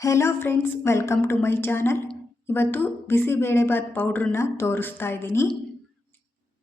Hello friends welcome to my channel ಇವತ್ತು ಬಿಸಿಬೇಳೆಬಾತ್ ಪೌಡ್ರನ್ನ ತೋರಿಸ್ತಾ ಇದ್ದೀನಿ.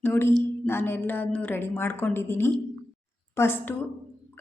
ನೋಡಿ ನಾನೆಲ್ಲದನ್ನು ರೆಡಿ ಮಾಡ್ಕೊಂಡಿದ್ದೀನಿ. ಫಸ್ಟು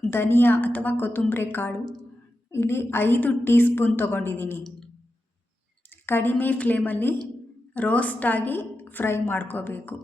ಧನಿಯಾ ಅಥವಾ ಕೊತ್ತಂಬರಿ ಕಾಳು. ಇಲ್ಲಿ ಐದು ಟೀ ಸ್ಪೂನ್ ತೊಗೊಂಡಿದ್ದೀನಿ. ಕಡಿಮೆ ಫ್ಲೇಮಲ್ಲಿ ರೋಸ್ಟಾಗಿ ಫ್ರೈ ಮಾಡ್ಕೋಬೇಕು.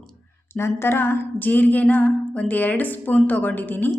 ನಂತರ ಜೀರಿಗೆನ ಒಂದು ಎರಡು ಸ್ಪೂನ್ ತೊಗೊಂಡಿದ್ದೀನಿ.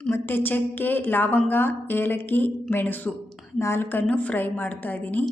ಮತ್ತು ಚಕ್ಕೆ, ಲವಂಗ, ಏಲಕ್ಕಿ, ಮೆಣಸು. ನಾಲ್ಕನ್ನು ಫ್ರೈ ಮಾಡ್ತಾಯಿದ್ದೀನಿ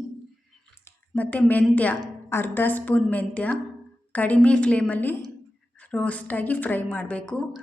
ಮತ್ತು ಮೆಂತ್ಯ, ಅರ್ಧ ಸ್ಪೂನ್ ಮೆಂತ್ಯ, ಕಡಿಮೆ ಫ್ಲೇಮಲ್ಲಿ ರೋಸ್ಟಾಗಿ ಫ್ರೈ ಮಾಡಬೇಕು.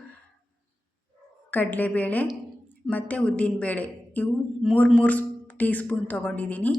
ಕಡಲೆಬೇಳೆ ಮತ್ತು ಉದ್ದಿನಬೇಳೆ, ಇವು ಮೂರು ಮೂರು ಟೀ ಸ್ಪೂನ್ ತೊಗೊಂಡಿದ್ದೀನಿ.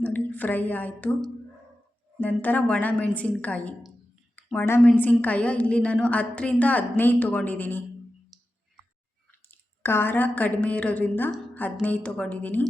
ನೋಡಿ, ಫ್ರೈ ಆಯಿತು. ನಂತರ ಒಣ ಮೆಣಸಿನ್ಕಾಯಿ. ಒಣ ಮೆಣಸಿನ್ಕಾಯಿ ಇಲ್ಲಿ ನಾನು ಹತ್ತರಿಂದ ಹದಿನೈದು ತೊಗೊಂಡಿದ್ದೀನಿ. ಖಾರ ಕಡಿಮೆ ಇರೋದ್ರಿಂದ ಹದಿನೈದು ತೊಗೊಂಡಿದ್ದೀನಿ.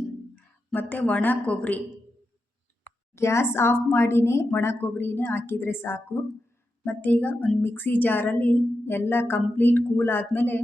ಮತ್ತು ಒಣ ಕೊಬ್ಬರಿ. ಗ್ಯಾಸ್ ಆಫ್ ಮಾಡಿನೇ ಒಣ ಕೊಬ್ಬರಿನೇ ಹಾಕಿದರೆ ಸಾಕು. ಮತ್ತು ಈಗ ಒಂದು ಮಿಕ್ಸಿ ಜಾರಲ್ಲಿ ಎಲ್ಲ ಕಂಪ್ಲೀಟ್ ಕೂಲ್ ಆದಮೇಲೆ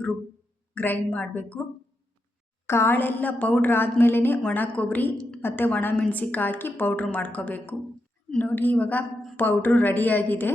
ರುಬ್, ಗ್ರೈಂಡ್ ಮಾಡಬೇಕು. ಕಾಳೆಲ್ಲ ಪೌಡ್ರ್ ಆದಮೇಲೆ ಒಣ ಕೊಬ್ಬರಿ ಮತ್ತು ಒಣ ಮೆಣಸಿಕ ಹಾಕಿ ಪೌಡ್ರ್ ಮಾಡ್ಕೋಬೇಕು. ನೋಡಿ ಇವಾಗ ಪೌಡ್ರು ರೆಡಿಯಾಗಿದೆ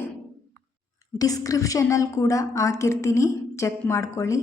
ಡಿಸ್ಕ್ರಿಪ್ಷನಲ್ಲಿ ಕೂಡ ಹಾಕಿರ್ತೀನಿ. ಚೆಕ್ ಮಾಡ್ಕೊಳ್ಳಿ.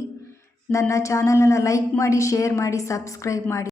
ನನ್ನ ಚಾನಲನ್ನು ಲೈಕ್ ಮಾಡಿ ಶೇರ್ ಮಾಡಿ ಸಬ್ಸ್ಕ್ರೈಬ್ ಮಾಡಿ.